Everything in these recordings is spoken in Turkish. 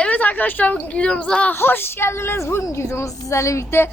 Evet arkadaşlar bugün videomuza hoş geldiniz. Bugün videomuz sizlerle birlikte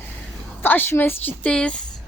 Taş Mescid'deyiz.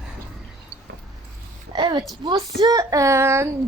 Evet burası e,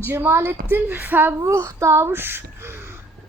Cemalettin Ferruh Davuş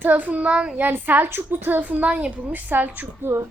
tarafından yani Selçuklu tarafından yapılmış. Selçuklu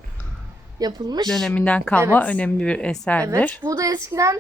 yapılmış. Döneminden kalma Evet. önemli bir eserdir. Evet. Evet. Burada eskiden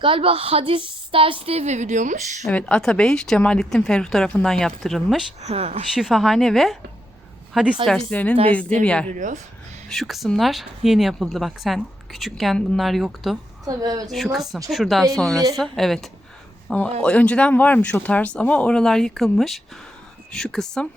galiba hadis dersleri veriliyormuş. Atabey Cemalettin Ferruh tarafından yaptırılmış. Ha. Şifahane ve hadis, Hadis derslerinin verildiği bir yer. veriliyor. Şu kısımlar yeni yapıldı bak sen küçükken bunlar yoktu. Tabii evet. Şu kısım şuradan belli. sonrası evet. Ama Evet. önceden varmış o tarz ama oralar yıkılmış. Şu kısım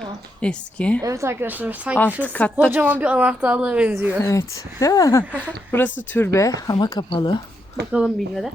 Ha. eski. Evet arkadaşlar sanki Alt şurası katta- kocaman bir anahtarlığa benziyor. Evet. Değil mi? Burası türbe ama kapalı. Bakalım bilmeden.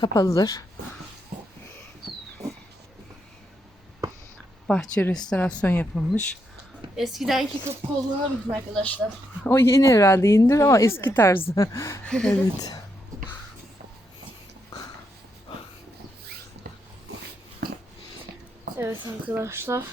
Kapalıdır. Bahçe restorasyon yapılmış. Eskidenki kapı kolluğuna bakın arkadaşlar. O yeni herhalde indir ama eski tarzı. evet. Evet arkadaşlar.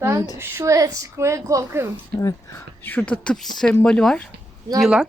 Ben Evet. şuraya çıkmaya korkarım. Evet. Şurada tıp sembolü var. Yani Yılan.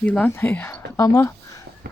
Yılan. Ama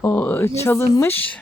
o çalınmış.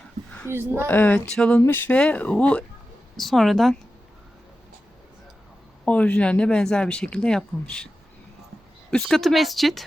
Yüzünden Evet, çalınmış ve bu sonradan orijinaline benzer bir şekilde yapılmış. Üst katı mescit.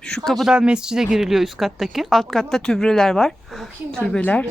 Şu kapıdan mescide giriliyor üst kattaki. Alt katta tübreler var. türbeler.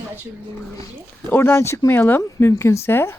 Oradan çıkmayalım mümkünse.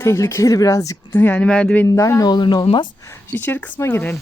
Tehlikeli birazcık yani merdiveninden ne olur ne olmaz. İçeri kısma girelim.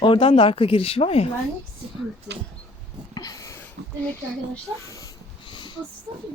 Oradan da arka girişi var ya. Güvenlik sıkıntı. Demek ki arkadaşlar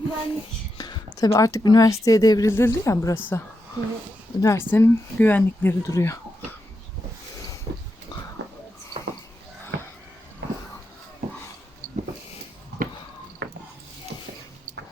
güvenlik. Tabii artık üniversiteye devrildi ya burası. Üniversitenin güvenlikleri duruyor.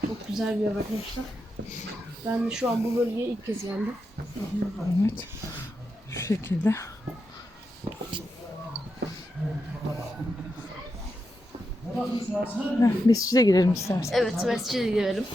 Çok güzel bir yer arkadaşlar. Ben de şu an bu bölgeye ilk kez geldim. Evet. Şu şekilde. Heh, Mescide girelim istersen. Evet mescide girelim.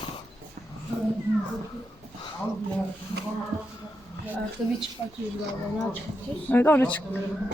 Ayakkabıyı çıkartıyoruz galiba. Ne çıkartıyoruz? Evet orada çık.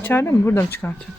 İçeride mi? Burada mı çıkartıyor?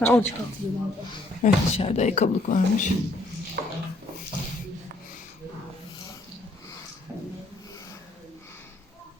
Ha, o Çıkartıyoruz. Evet içeride ayakkabılık varmış.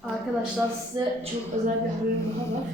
Arkadaşlar size çok özel bir haberim daha var.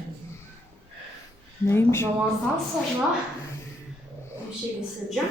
Neymiş? Namazdan sonra bir şey göstereceğim.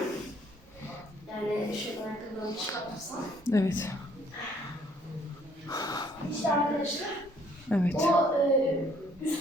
Yani şu ayakkabılarımı çıkartırsam. Evet. İşte arkadaşlar Evet. o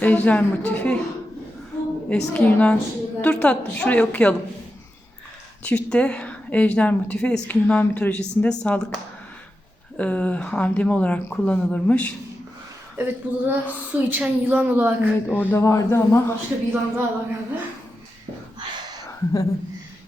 e, Ejder motifi. Eski Yunan. Dur tatlım şuraya okuyalım. Çifte ejder motifi eski Yunan mitolojisinde sağlık e, amblemi olarak kullanılırmış. Evet burada da su içen yılan olarak Evet orada vardı ama başka bir yılan daha var galiba.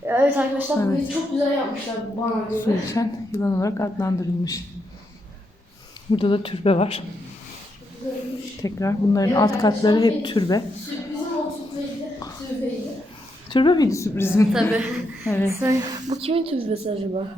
evet arkadaşlar burayı çok güzel yapmışlar bana su göre. içen yılan olarak adlandırılmış. Burada da türbe var. Tekrar bunların Evet alt katları hep türbe. Sürprizim o türbeydi. Türbeydi. Türbe miydi sürprizin? Tabii. Evet. Bu kimin türbesi acaba?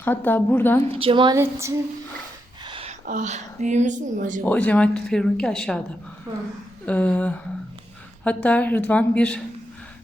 Hatta buradan Cemalettin Ah, büyüğümüzün mü acaba? o Cemalettin Ferruh'unki aşağıda. Ee, hatta Rıdvan bir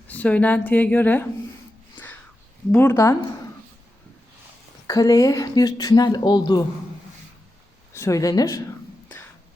söylentiye göre buradan kaleye bir tünel olduğu söylenir.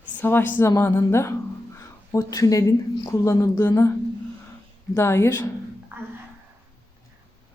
Savaş zamanında o tünelin kullanıldığına dair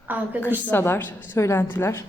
Arkadaşlar, kıssalar, söylentiler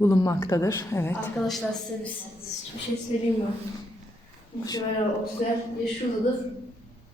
bulunmaktadır. Evet. arkadaşlar size bir, size bir şey söyleyeyim mi? Muhtemelen o tünel ya şuradadır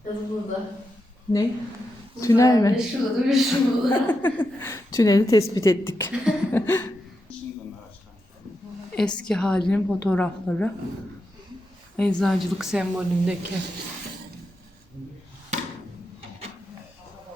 ya da burada. Ne? Tünel mi? Ya şuradadır ya şurada. Tüneli tespit ettik. Eski halinin fotoğrafları. Eczacılık sembolündeki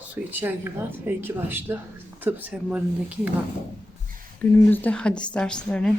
su içen yılan ve iki başlı tıp sembolündeki yılan. Günümüzde hadis derslerinin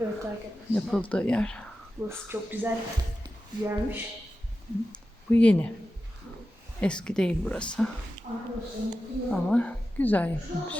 evet yapıldığı yer. Burası çok güzel bir yermiş. Bu yeni. Eski değil burası. Ama güzel yapılmış.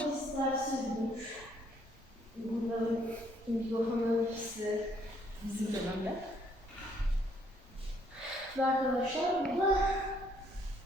Bunların mikrofonu size bizim dönemde. Ve arkadaşlar burada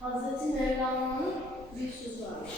Hazreti Mevlana'nın bir sözü varmış.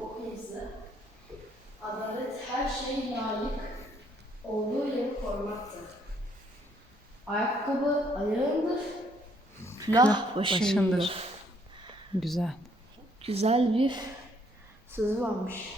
Okuyayım size. Adalet her şeye layık olduğu yeri korumaktır. Ayakkabı ayağındır, külah başındır. başındır. Güzel. Güzel bir sözü varmış.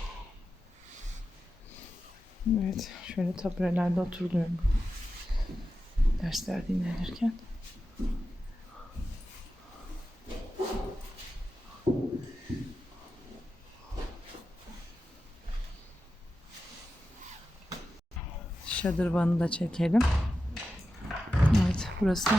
Evet, şöyle taburelerde oturuluyorum. Dersler dinlenirken. Şadırvanı da çekelim. Evet, burası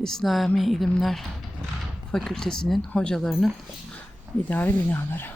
İslami İlimler Fakültesinin hocalarının idari binaları.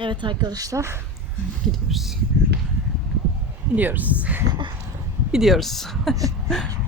Evet arkadaşlar. Gidiyoruz. Gidiyoruz. Gidiyoruz.